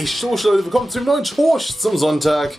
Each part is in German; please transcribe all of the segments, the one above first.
Hey, Schosch Leute, willkommen zum neuen Schosch zum Sonntag.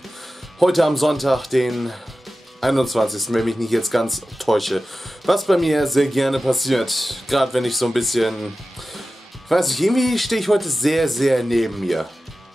Heute am Sonntag, den 21. wenn ich mich nicht jetzt ganz täusche. Was bei mir sehr gerne passiert, gerade wenn ich so ein bisschen... Ich weiß nicht, irgendwie stehe ich heute sehr, sehr neben mir.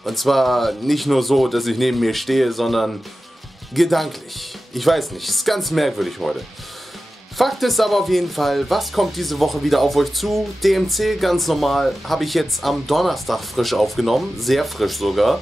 Und zwar nicht nur so, dass ich neben mir stehe, sondern gedanklich. Ich weiß nicht, ist ganz merkwürdig heute. Fakt ist aber auf jeden Fall, was kommt diese Woche wieder auf euch zu? DMC ganz normal habe ich jetzt am Donnerstag frisch aufgenommen, sehr frisch sogar.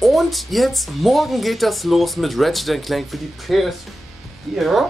Und jetzt morgen geht das los mit Ratchet Clank für die PS4.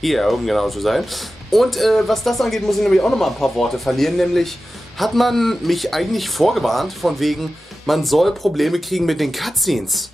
Hier, um genau zu sein. Und äh, was das angeht, muss ich nämlich auch noch mal ein paar Worte verlieren. Nämlich hat man mich eigentlich vorgewarnt, von wegen, man soll Probleme kriegen mit den Cutscenes.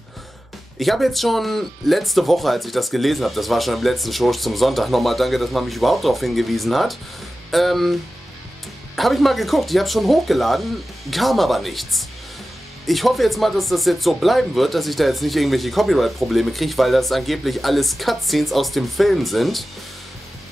Ich habe jetzt schon letzte Woche, als ich das gelesen habe, das war schon im letzten Show zum Sonntag, nochmal danke, dass man mich überhaupt darauf hingewiesen hat, ähm, habe ich mal geguckt, ich habe schon hochgeladen, kam aber nichts. Ich hoffe jetzt mal, dass das jetzt so bleiben wird, dass ich da jetzt nicht irgendwelche Copyright-Probleme kriege, weil das angeblich alles Cutscenes aus dem Film sind.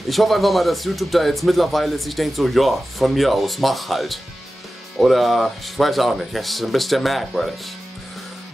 Ich hoffe einfach mal, dass YouTube da jetzt mittlerweile sich denkt so, ja, von mir aus, mach halt. Oder, ich weiß auch nicht, es ist ein bisschen merkwürdig.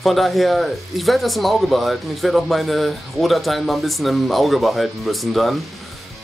Von daher, ich werde das im Auge behalten. Ich werde auch meine Rohdateien mal ein bisschen im Auge behalten müssen dann.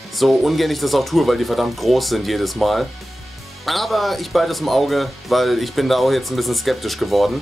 So ungern ich das auch tue, weil die verdammt groß sind jedes Mal. Aber ich behalte es im Auge, weil ich bin da auch jetzt ein bisschen skeptisch geworden.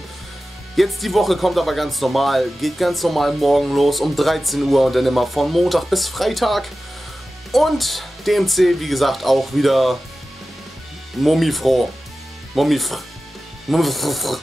Jetzt die Woche kommt aber ganz normal, geht ganz normal morgen los um 13 Uhr und dann immer von Montag bis Freitag. Und DMC, wie gesagt, auch wieder mummifroh. Mummifr. Mummifr.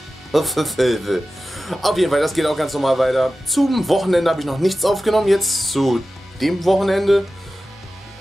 Auf jeden Fall, das geht auch ganz normal weiter. Zum Wochenende habe ich noch nichts aufgenommen. Jetzt zu dem Wochenende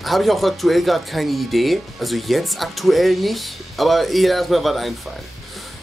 habe ich auch aktuell gerade keine Idee. Also jetzt aktuell nicht. Aber ich lasse mir was einfallen.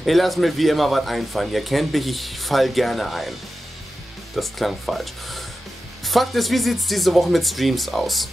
Ich lasse mir wie immer was einfallen. Ihr kennt mich, ich fall gerne ein. Das klang falsch. Fakt ist, wie sieht es diese Woche mit Streams aus?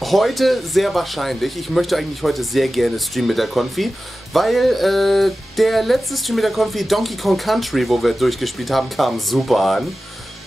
Heute sehr wahrscheinlich. Ich möchte eigentlich heute sehr gerne streamen mit der Konfi, weil äh, der letzte Stream mit der Konfi, Donkey Kong Country, wo wir durchgespielt haben, kam super an.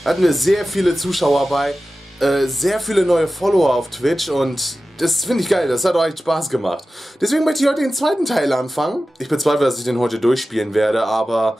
Hatten wir sehr viele Zuschauer bei, äh, sehr viele neue Follower auf Twitch und das finde ich geil, das hat echt Spaß gemacht. Deswegen möchte ich heute den zweiten Teil anfangen. Ich bezweifle, dass ich den heute durchspielen werde, aber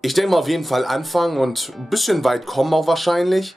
ich denke mal auf jeden Fall anfangen und ein bisschen weit kommen auch wahrscheinlich.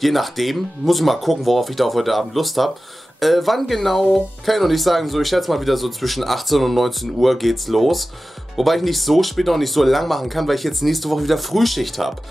Je nachdem, muss ich mal gucken, worauf ich da auf heute Abend Lust habe. Äh, wann genau, kann ich noch nicht sagen, so ich schätze mal wieder so zwischen 18 und 19 Uhr geht's los. Wobei ich nicht so spät und nicht so lang machen kann, weil ich jetzt nächste Woche wieder Frühschicht habe.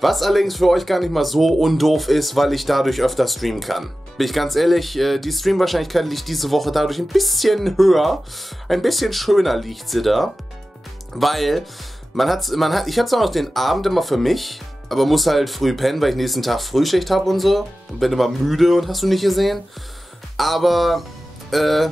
Was allerdings für euch gar nicht mal so undoof ist, weil ich dadurch öfter streamen kann. Bin ich ganz ehrlich, äh, die Streamwahrscheinlichkeit liegt diese Woche dadurch ein bisschen höher. Ein bisschen schöner liegt sie da. Weil man hat, man hat, ich habe zwar noch den Abend immer für mich, aber muss halt früh pennen, weil ich nächsten Tag Frühschicht habe und so. Und bin immer müde und hast du nicht gesehen. Aber, äh,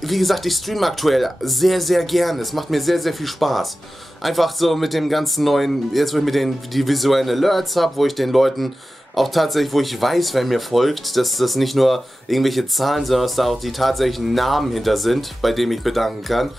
wie gesagt, ich streame aktuell sehr, sehr gerne. Es macht mir sehr, sehr viel Spaß. Einfach so mit dem ganzen neuen, jetzt wo ich mit den die visuellen Alerts habe, wo ich den Leuten auch tatsächlich, wo ich weiß, wer mir folgt, dass das nicht nur irgendwelche Zahlen, sondern dass da auch die tatsächlichen Namen hinter sind, bei dem ich bedanken kann.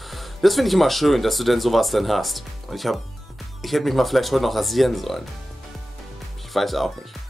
Das finde ich immer schön, dass du denn sowas dann hast. Und ich habe, ich hätte mich mal vielleicht heute noch rasieren sollen. Ich weiß auch nicht.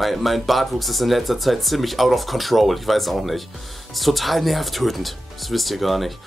Mein, mein Bartwuchs ist in letzter Zeit ziemlich out of control. Ich weiß auch nicht. Ist total nervtötend. Das wisst ihr gar nicht.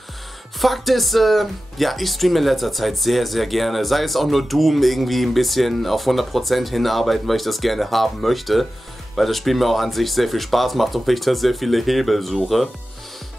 Fakt ist, äh, ja, ich streame in letzter Zeit sehr, sehr gerne. Sei es auch nur Doom irgendwie ein bisschen auf 100% hinarbeiten, weil ich das gerne haben möchte. Weil das Spiel mir auch an sich sehr viel Spaß macht und ich da sehr viele Hebel suche.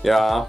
Ja,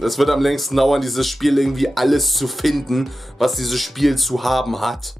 es wird am längsten dauern, dieses Spiel irgendwie alles zu finden, was dieses Spiel zu haben hat.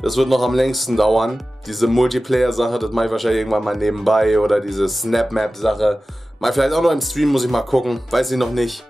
Das wird noch am längsten dauern. Diese Multiplayer-Sache, das mache ich wahrscheinlich irgendwann mal nebenbei. Oder diese Snap-Map-Sache. Mal vielleicht auch noch im Stream, muss ich mal gucken. Weiß ich noch nicht.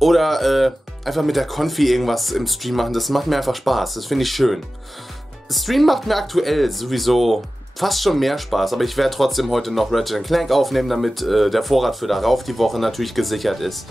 Oder äh, einfach mit der Konfi irgendwas im Stream machen. Das macht mir einfach Spaß. Das finde ich schön. Stream macht mir aktuell sowieso fast schon mehr Spaß, aber ich werde trotzdem heute noch Ratchet Clank aufnehmen, damit äh, der Vorrat für darauf die Woche natürlich gesichert ist.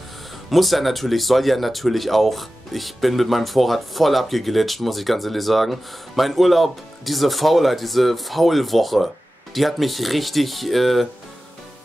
Muss ja natürlich, soll ja natürlich auch. Ich bin mit meinem Vorrat voll abgeglitscht, muss ich ganz ehrlich sagen. Mein Urlaub, diese Faulheit, diese Faulwoche, die hat mich richtig, äh,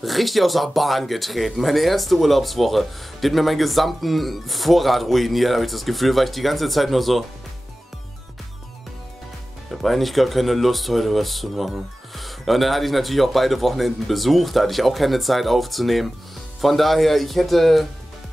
richtig aus der Bahn getreten. Meine erste Urlaubswoche, die hat mir meinen gesamten Vorrat ruiniert, habe ich das Gefühl, weil ich die ganze Zeit nur so... Ich habe eigentlich gar keine Lust, heute was zu machen. Ja, und dann hatte ich natürlich auch beide Wochenenden Besuch, da hatte ich auch keine Zeit aufzunehmen. Von daher, ich hätte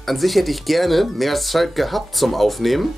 an sich hätte ich gerne mehr Zeit gehabt zum Aufnehmen.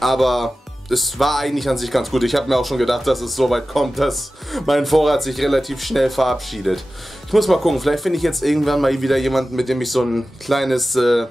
Aber es war eigentlich an sich ganz gut. Ich habe mir auch schon gedacht, dass es so weit kommt, dass mein Vorrat sich relativ schnell verabschiedet. Ich muss mal gucken, vielleicht finde ich jetzt irgendwann mal wieder jemanden, mit dem ich so ein kleines äh,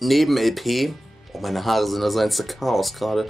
Neben-LP, oh meine Haare sind das reinste Chaos gerade,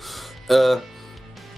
äh,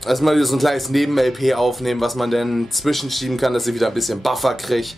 erstmal wieder so ein kleines Neben-LP aufnehmen, was man dann zwischenschieben kann, dass ich wieder ein bisschen Buffer kriege.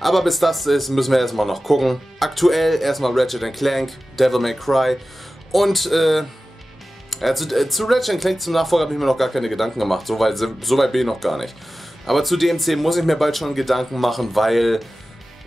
Aber bis das ist, müssen wir erstmal noch gucken. Aktuell erstmal Ratchet Clank, Devil May Cry und äh, ja, zu, äh, zu Ratchet Clank zum Nachfolger habe ich mir noch gar keine Gedanken gemacht. So weit, so weit bin ich noch gar nicht. Aber zu DMC muss ich mir bald schon Gedanken machen, weil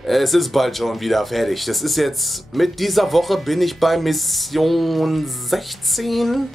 es ist bald schon wieder fertig. Das ist jetzt, mit dieser Woche bin ich bei Mission 16?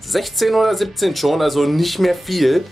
16 oder 17 schon, also nicht mehr viel.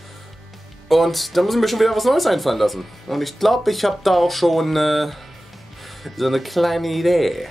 Und da muss ich mir schon wieder was Neues einfallen lassen. Und ich glaube, ich habe da auch schon äh, so eine kleine Idee.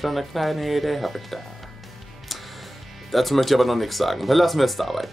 Schon eine kleine Idee habe ich da. Dazu möchte ich aber noch nichts sagen. Verlassen wir es dabei.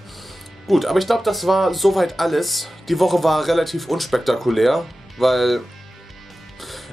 Gut, aber ich glaube, das war soweit alles. Die Woche war relativ unspektakulär, weil...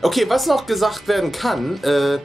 Okay, was noch gesagt werden kann, äh,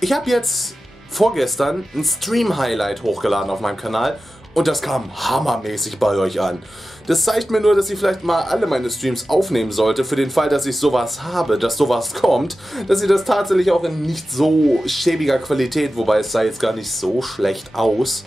ich habe jetzt vorgestern ein Stream-Highlight hochgeladen auf meinem Kanal und das kam hammermäßig bei euch an. Das zeigt mir nur, dass ich vielleicht mal alle meine Streams aufnehmen sollte, für den Fall, dass ich sowas habe, dass sowas kommt, dass ich das tatsächlich auch in nicht so schäbiger Qualität, wobei es sah jetzt gar nicht so schlecht aus,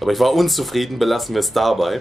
aber ich war unzufrieden, belassen wir es dabei,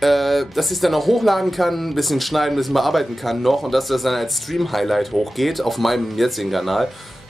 äh, dass ich es dann auch hochladen kann, ein bisschen schneiden, ein bisschen bearbeiten kann noch und dass das dann als Stream-Highlight hochgeht auf meinem jetzigen Kanal.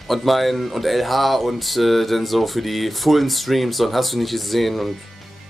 Und mein und LH und äh, dann so für die fullen Streams und hast du nicht gesehen und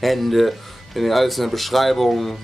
Hände in alles in der Beschreibung.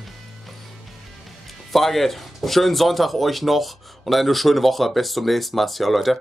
Fahrgeht. Schönen Sonntag euch noch und eine schöne Woche. Bis zum nächsten Mal. Ja, Leute.